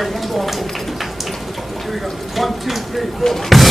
got one ball. Here we go. One, two, three, four.